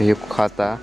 हे खाता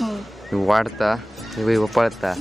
हे. वाढता हे पळता.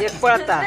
एक पळता.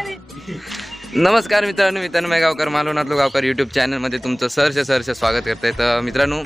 नमस्कार मित्रांनो मित्रांनो मी गावकर मालवणातलो गावकर यूट्यूब चॅनलमध्ये तुमचं सहर्ष सहर्ष स्वागत करते तर मित्रांनो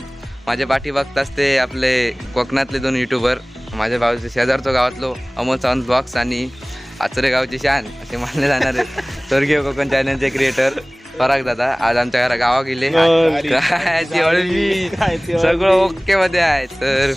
माझ्या पाठी बघताच ते आपले कोकणातले दोन युट्यूबर माझ्या भावाचे शेजारचं गावातलो अमोल सावंत ब्लॉग्स आणि आचरे गावचे शान असे मानले जाणारे. स्वर्गीय कोकण चॅनलचे क्रिएटर पराग दादा आज आमच्या घरा गावा गेले. काय सगळं ओके मध्ये आहे तर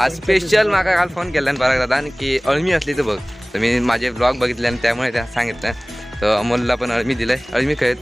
आज स्पेशल माका काल फोन केला पराग दादा की अळमी असली तर बघ. तर मी माझे ब्लॉग बघितले आणि त्यामुळे त्या सांगितलं. तर अमोलला पण अळमी दिलंय. अळमी काय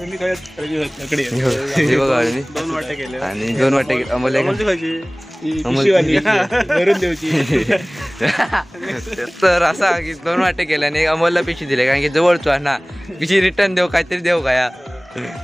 मी काय इकडे ये. हे. बघ अळमी दोन वाटे केले. आणि दोन वाटे अमोल तर असा की दोन वाटे केले आणि अमोलला पिशी दिले कारण की जवळचो ना. पिशी रिटर्न देऊ काहीतरी देऊ का या?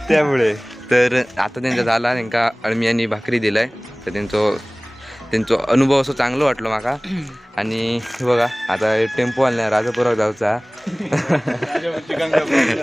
त्यामुळे. तर आता त्यांचा झाला त्यांका अळमी आणि भाकरी दिलाय. तर त्यांचं त्यांचा अनुभव असं चांगलं वाटलं माका. आणि हे बघा आता टेम्पो आला राजापुरावर जाऊचा.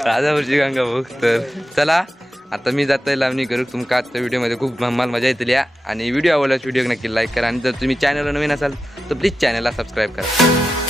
राजापूरची गंगा भोग तर चला आता मी जातोय लावणी करू. तुमका आजच्या व्हिडिओमध्ये खूप धमाल मजा येतील या आणि व्हिडिओ आवडल्यास व्हिडिओ नक्की लाईक करा. आणि जर तुम्ही चॅनलला नवीन असाल तर प्लीज चॅनलला सबस्क्राईब करा.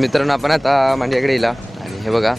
मित्रांनो आपण आता मांड्याकडे येला आणि हे बघा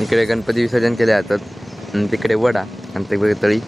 इकडे गणपती विसर्जन केले जातात आणि तिकडे वडा आणि तिकडे तळी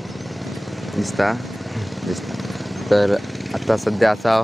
दिसता. दिसता. तर आता सध्या असा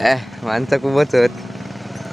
ए माणसं खूपच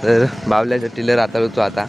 तर बावल्याच्या टिलर आता होतो आता.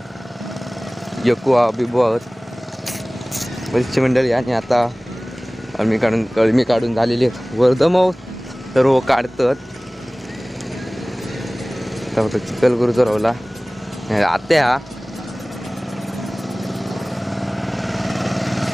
यकू बिबू आहोत. बरीचशी मंडळी आणि आता कळमी काढून कळमी काढून झालेली आहेत. वर्धमव सर्व हो काढतात. तर फक्त चिखल गुरुचा रावला. आत्या.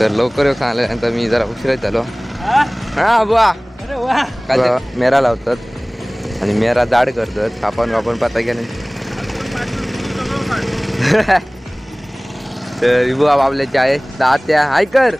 तर लवकर येऊ सांगल्यानंतर मी जरा उशिराच झालो. हा? बुवा. बुवा मेरा लावतात. आणि मेरा जाड करतात. कापून कापून पाता गेले तर बुवा बाबल्याची आहे आत्या हाय कर.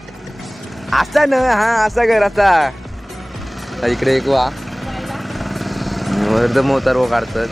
असा न हा असा कर असा इकडे एक वा. वर्धम व काढतात.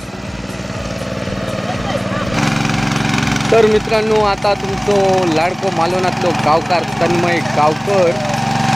तर मित्रांनो आता तुमचं लाडको मालवणातलो गावकार तन्मय गावकर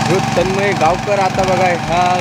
ह्यो तन्मय गावकर आता बघा ह्या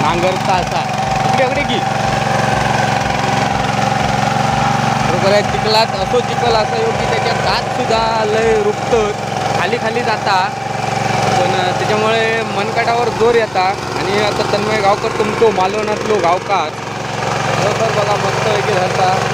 नांगरता असा. इकडे इकडे की? बरोबर आहे चिखलात असो चिखल असा येऊ की त्याच्यात दात सुद्धा लय रुपतात. खाली खाली जाता. पण त्याच्यामुळे मनकाटावर जोर येता. आणि आता तन्मय गावकर तुमचो मालवणातलो गावकार. बरोबर बघा मस्त आहे धरता.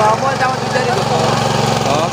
धरता अमोल जाऊन विचारित होतो हो.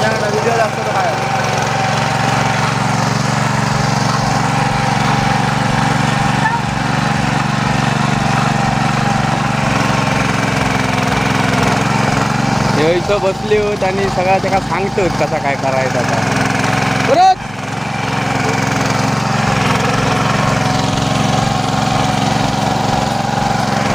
त्याकडे व्हिडिओ लागतो तो काय हे इथं बसले होत आणि सगळ्या त्याला सांगतात कसा काय करायचा आता परत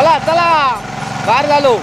चला चला. बाहेर झालो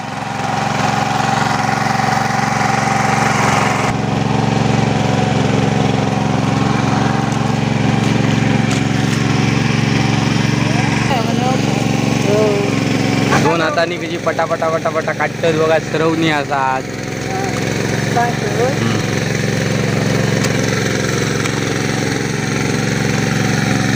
दोन हातांनी कशी पटा पटा पटा पटा काटतात बघा सरवणी असात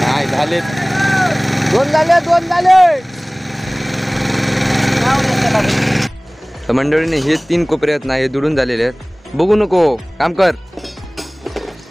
नाही झाले दोन झाले दोन झाले. तर मंडळीने हे तीन कोपरे आहेत ना हे दुडून झालेले आहेत. बघू नको काम कर.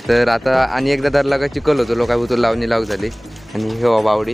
तर आता आणि एकदा धरला का चिकल होतो लोका भूतो लावणी लाव झाली. आणि हे बाबा आवडी.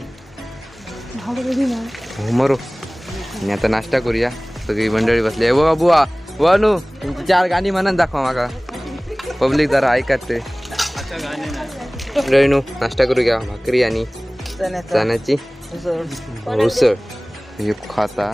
हो मरो. आणि आता नाश्ता करूया. सगळी मंडळी बसली ए बाबा बुवा वानू तुमची चार गाणी म्हणून दाखवा माका पब्लिक जरा ऐकत ते. मंडळीनो नाश्ता करू घ्या भाकरी आणि चण्याची. उसळ. हे खाता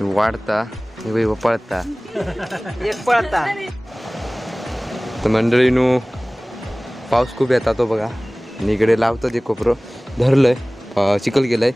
वाढता हे पळता. एक पळता. तर मंडळीनू पाऊस खूप येतात तो बघा. आणि इकडे लावतं ते कोपरं. धरलंय चिखल केलंय.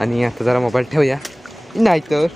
आणि आता जरा मोबाईल ठेवूया. नाही तर.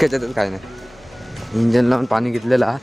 त्याच्यातच काय नाही. इंजन लावून पाणी घेतलेलं.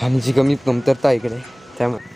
पाण्याची कमी कमतरता इकडे. त्यामुळे.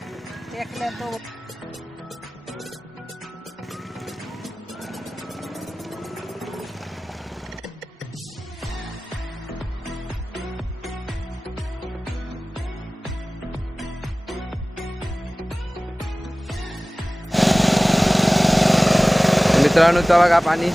मित्रांनो तेव्हा बघा पाणी.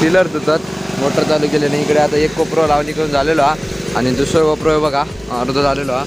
पिलर धुतात मोटर चालू केल्याने इकडे आता एक कोपरो लावणी करून झालेलो हा. आणि दुसरं कोपरो बघा. अर्ध झालेलो हा.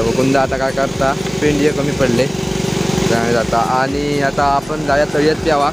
तर बघून आता काय करता. पेंडिये कमी पडले. त्यामुळे जाता आणि आता आपण जाऊया तळ्यात प्यावा.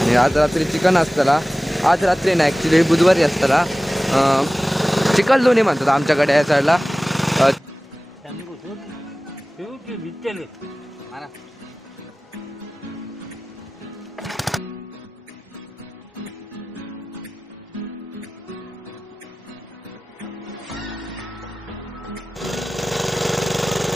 आणि आज रात्री चिकन असताना आज रात्री नाही ॲक्च्युली बुधवारी असताना चिकन दोन्ही म्हणतात आमच्याकडे या साईडला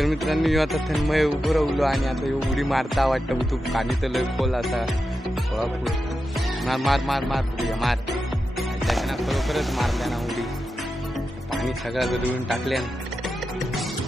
तर मित्रांनो ह्यो आता थंडमय उभं राहिलो आणि आता उडी मारता वाटतं. तू पाणी तर लय खोल आता. थोडा मार मार मार मार मार. त्याच्यानं खरोखरच मारल्या ना उडी. पाणी सगळं गदळून टाकल्या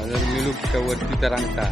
अजून मिलू वरती तर आणता.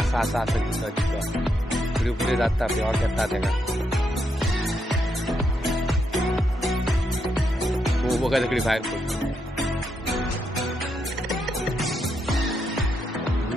असं असं असं दिसतं तिथं पुढे पुढे जाता पेवा करता त्याला हो बघा तिकडे बाहेर पडतो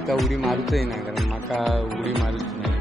का उडी मारूचही नाही कारण माका उडी मारूच नाही.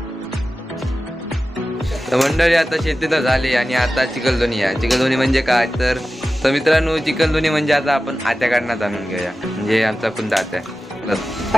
तर मंडळी आता शेती तर झाली आणि आता चिकलदोनी आहे. चिकलदोनी म्हणजे काय? तर तर मित्रांनो चिकलदोनी म्हणजे आता आपण आत्याकडनं जाणून घेऊया. म्हणजे आमचा कुंदा आत्या.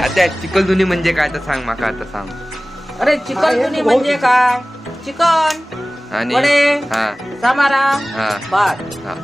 आत्या चिकलदोनी म्हणजे काय? तर सांग माका आता सांग. अरे दुनी म्हणजे काय? चिकन आणि. हा. सामारा हा. भात. हा.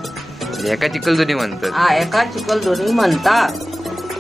एका चिकलदोनी म्हणतात. हा एका दोन्ही म्हणतात.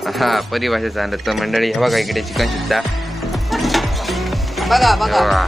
हा परिभाषेत सांगत तर मंडळी हे बघा इकडे चिकन बघा बघा.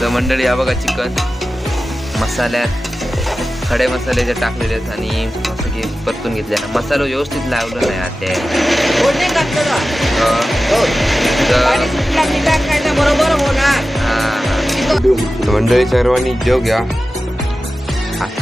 तर मंडळी हा बघा चिकन. मसाल्यात खडे मसाले जे टाकलेले आहेत आणि असं की परतून घेतले. ना मसाला व्यवस्थित लावलं नाही आता? हो. बरोबर होणार. हा. मंडळी सर्वांनी जेव घ्या.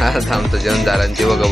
आता आमचं जेवण झालं आणि ते बघा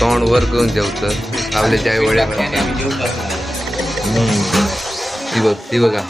तोंड वर करून जेवतं. आपले ज्या वडे ती बघ ती बघा.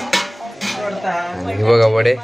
हे बघा वडे.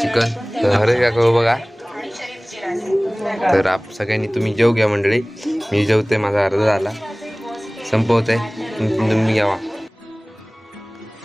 चिकन. हरे का करू बघा? तर आप सगळ्यांनी तुम्ही जेव घ्या मंडळी. मी जेवते माझा अर्ध झाला. संपवतोय. तुम्ही तुम्ही घ्यावा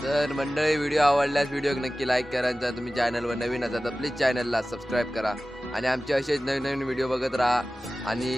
तर मंडळी व्हिडिओ आवडल्यास व्हिडिओ नक्की लाईक करा आणि जर तुम्ही चॅनलवर नवीन असाल तर प्लीज चॅनलला सबस्क्राईब करा. आणि आमचे असेच नवीन नवीन व्हिडिओ बघत राहा. आणि